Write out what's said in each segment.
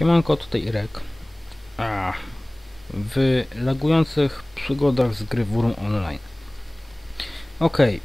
Siemanko, tutaj Irek. A, w lagujących przygodach z gry Wurum Online. Okej,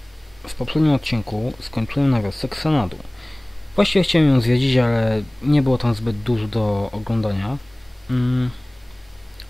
w poprzednim odcinku skończyłem na wiosce Xanadu. Właściwie chciałem ją zwiedzić, ale nie było tam zbyt dużo do oglądania. Mm,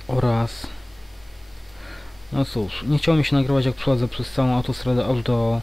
oraz... No cóż, nie chciało mi się nagrywać jak przechodzę przez całą autostradę aż do...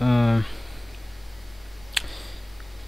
E,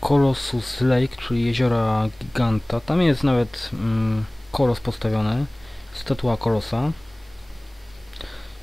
Colossus Lake, czyli jeziora Giganta. Tam jest nawet mm, kolos postawiony, statua kolosa.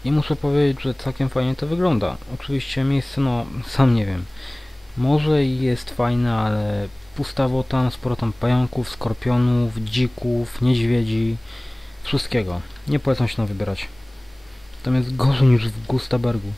I muszę powiedzieć, że całkiem fajnie to wygląda. Oczywiście miejsce, no, sam nie wiem. Może jest fajne, ale pustawo tam, sporo tam pająków, skorpionów, dzików, niedźwiedzi, wszystkiego. Nie polecam się tam wybierać. Tam jest gorzej niż w Gustabergu,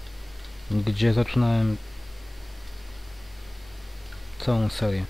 gdzie zaczynałem całą serię.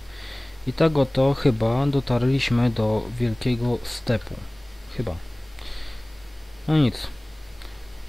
I tak oto chyba dotarliśmy do wielkiego stepu. Chyba. No nic.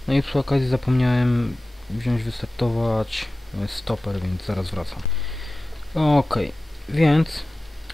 No i przy okazji zapomniałem wziąć, wystartować e, stoper, więc zaraz wracam. Okej, więc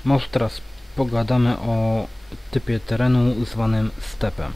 może teraz pogadamy o typie terenu zwanym stepem.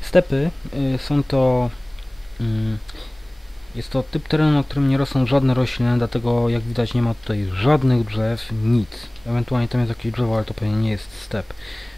Stepy y, są to mm, jest to typ terenu, na którym nie rosną żadne rośliny, dlatego jak widać nie ma tutaj żadnych drzew, nic. Ewentualnie tam jest jakieś drzewo, ale to pewnie nie jest step.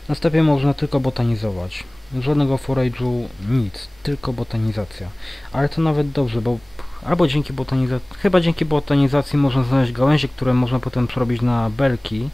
Na stepie można tylko botanizować. Żadnego forage'u, nic, tylko botanizacja. Ale to nawet dobrze, bo albo dzięki botanizacji, chyba dzięki botanizacji można znaleźć gałęzie, które można potem przerobić na belki,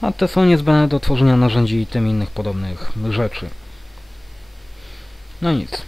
a te są niezbędne do tworzenia narzędzi i tym innych podobnych rzeczy. No nic.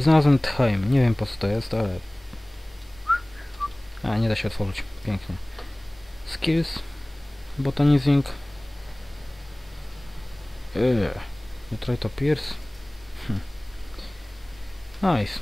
Znalazłem Thaim. Nie wiem po co to jest, ale... A, nie da się otworzyć. Pięknie. Skills. Botanizing. Eee. Nie try to pierce. Hm. Nice.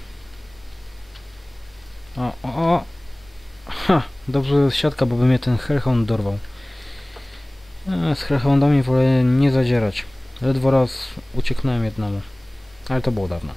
O, o, o. Ha, dobrze jest siatka, bo by mnie ten Hellhound dorwał. E, z Hellhoundami wolę nie zadzierać. Ledwo raz ucieknąłem jednemu. Ale to było dawno.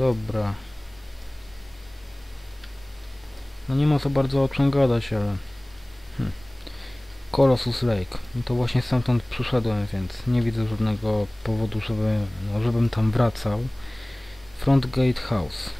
Dobra. No nie ma co bardzo o czym gadać, ale... Hm. Colossus Lake. No to właśnie stamtąd przyszedłem, więc nie widzę żadnego powodu, żeby, no, żebym tam wracał. Front Gate House.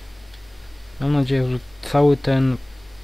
Mam nadzieję, że cały ten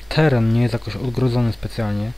teren nie jest jakoś odgrodzony specjalnie.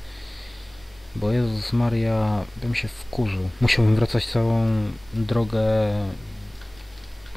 Bo Jezus Maria, bym się wkurzył. Musiałbym wracać całą drogę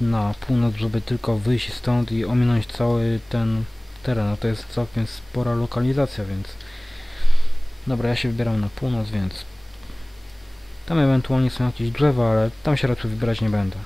na północ, żeby tylko wyjść stąd i ominąć cały ten teren. No to jest całkiem spora lokalizacja, więc... Dobra, ja się wybieram na północ, więc... Tam ewentualnie są jakieś drzewa, ale tam się raczej wybierać nie będę.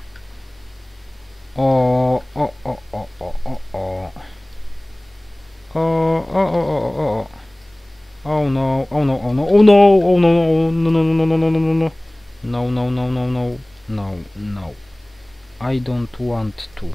O, o, o, o, o, o, o. O, o, o, o, o, o. Oh no, oh no, oh no, oh no, oh no, oh no, no, no, no, no, no, no, no. Don't want to.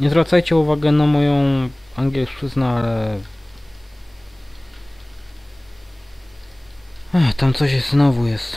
Nie zwracajcie uwagi na moją angielszczyznę, ale... Ech, tam coś jest znowu jest.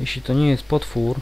Jeśli to nie jest potwór,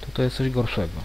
to to jest coś gorszego.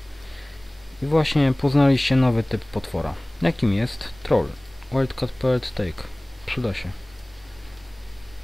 I właśnie poznaliście nowy typ potwora. Jakim jest? Troll. Wildcat Pellet Take. Przyda się.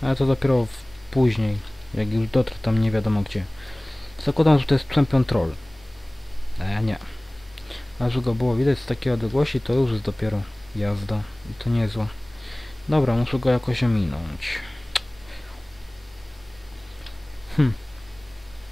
Ale to dopiero później, jak już dotrę tam nie wiadomo gdzie. Zakładam, że to jest czempion troll. E, nie. A że go było widać z takiej odległości, to już jest dopiero jazda. I to niezła. Dobra, muszę go jakoś ominąć. Hm.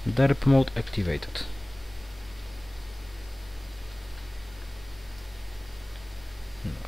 Derp mode activated.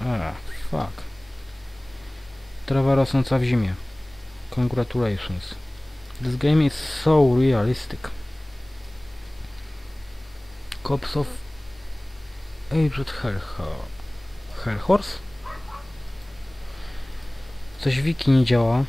Ah, fuck. Trawa rosnąca w zimie. Congratulations. This game is so realistic. Cops of Aged Hellhorse? Coś wiki nie działa.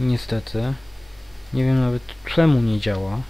Niestety. Nie wiem nawet czemu nie działa.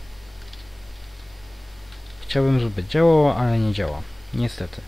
Chciałbym, żeby działało, ale nie działa. Niestety.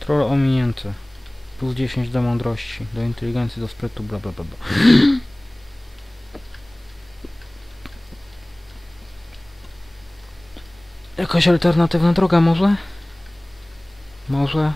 Troll ominięty. Plus 10 do mądrości, do inteligencji, do sprytu, bla bla bla. bla. Jakaś alternatywna droga może? Może?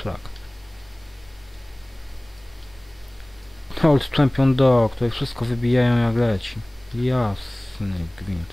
Szlak. Old Champion Dog, tutaj wszystko wybijają jak leci. Jasny gwint.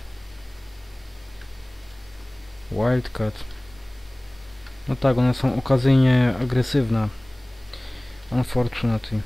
Wildcat. No tak, one są okazyjnie agresywne. Unfortunately.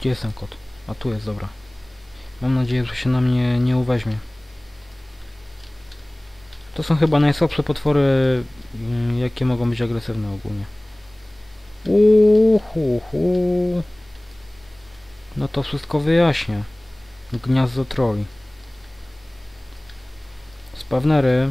Gdzie jest ten kot? A tu jest, dobra. Mam nadzieję, że się na mnie nie uweźmie. To są chyba najsłabsze potwory, mm, jakie mogą być agresywne ogólnie. Uhuhu. No to wszystko wyjaśnia. Gniazdo troli. Spawnery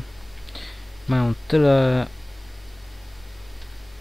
mają tyle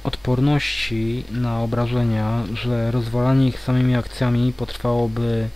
odporności na obrażenia, że rozwalanie ich samymi akcjami potrwałoby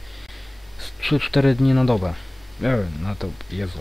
z 3-4 dni na dobę. E, na to, Jezu.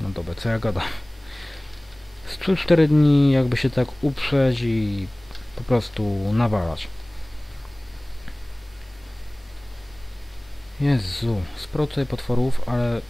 Na dobę, co ja gadam. Z 3-4 dni jakby się tak uprzeć i po prostu nawalać. Jezu, sporo potworów, ale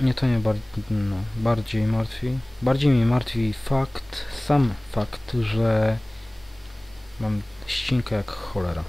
nie to mnie bar no, bardziej martwi. Bardziej mnie martwi fakt, sam fakt, że mam ścinkę jak cholera.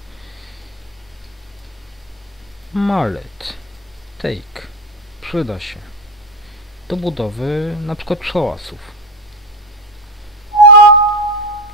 Mallet. Take. Przyda się. Do budowy na przykład przełasów.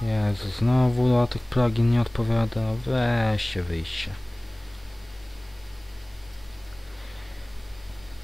Jezu, znowu na tych plugin nie odpowiada. Weźcie, wyjście.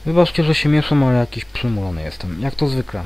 Wybaczcie, że się mieszam, ale jakiś przymulony jestem. Jak to zwykle.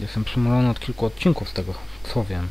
Jestem przymulony od kilku odcinków z tego, co wiem.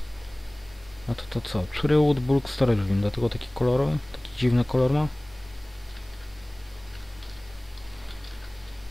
No to to co? Trzyrywood Bulk Storage Bin, dlatego taki kolorowy? Taki dziwny kolor ma?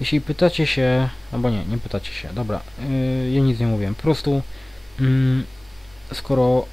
Jeśli pytacie się... Albo nie, nie pytacie się. Dobra, yy, ja nic nie mówiłem. Po prostu... Yy, skoro...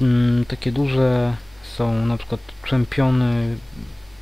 Yy, takie duże są na przykład czempiony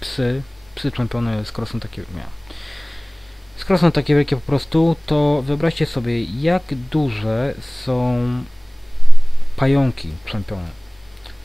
psy, psy czempiony, skoro są takie, nie, skoro są takie wielkie po prostu, to wyobraźcie sobie, jak duże są pająki czempione.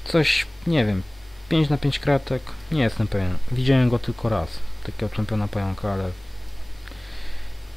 Coś, nie wiem, 5 na 5 kratek, nie jestem pewien. Widziałem go tylko raz, takiego czempiona pająka, ale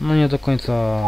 no nie do końca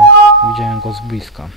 widziałem go z bliska.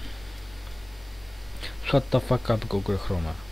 Shut the fuck up Google Chrome.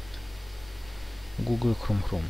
Google Chrome Chrome.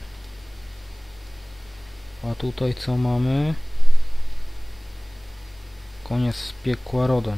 A tutaj co mamy? Koniec z piekła rodem.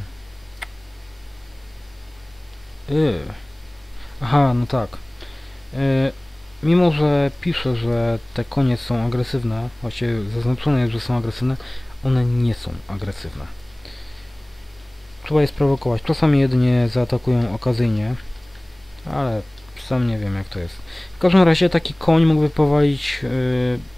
Yy. Aha, no tak. Yy, mimo, że pisze, że te konie są agresywne, właściwie zaznaczone jest, że są agresywne, one nie są agresywne. Trzeba je sprowokować. Czasami jedynie zaatakują okazyjnie, ale sam nie wiem jak to jest. W każdym razie taki koń mógłby powalić yy,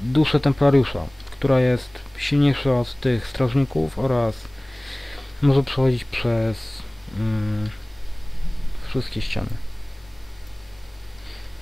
duszę templariusza, która jest silniejsza od tych strażników oraz może przechodzić przez yy, wszystkie ściany.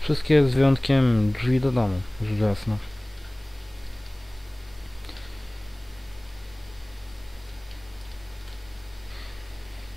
Wszystkie z wyjątkiem drzwi do domu, rzecz jasna.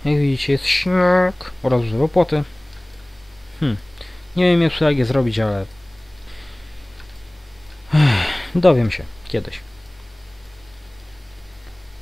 Jak widzicie jest śnieg oraz żywopłoty. Hmm. Nie wiem jeszcze jak je zrobić, ale... Dowiem się kiedyś.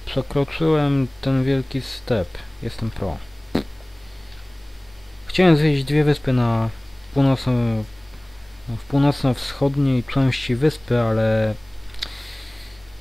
Przekroczyłem ten wielki step. Jestem pro. Chciałem zwiedzić dwie wyspy na północno... w północno-wschodniej części wyspy, ale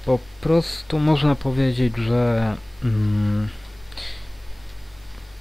po prostu można powiedzieć, że mm,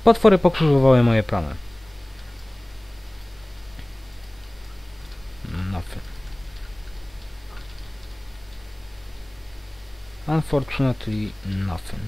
potwory pokrzyżowały moje plany. nothing. Unfortunately, nothing.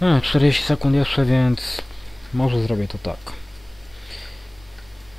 No, 40 sekund jeszcze, więc może zrobię to tak.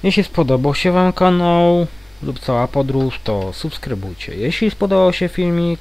Jeśli spodobał się Wam kanał lub cała podróż, to subskrybujcie. Jeśli spodobał się filmik,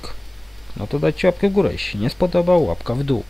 no to dajcie łapkę w górę. Jeśli nie spodobał, łapka w dół.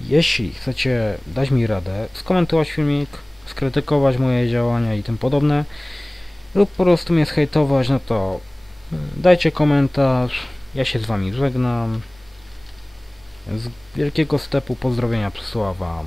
Jeśli chcecie dać mi radę, skomentować filmik, skrytykować moje działania i tym podobne lub po prostu mnie zhejtować, no to dajcie komentarz. Ja się z wami żegnam. Z wielkiego stepu pozdrowienia przesyła wam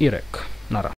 Irek. Nara.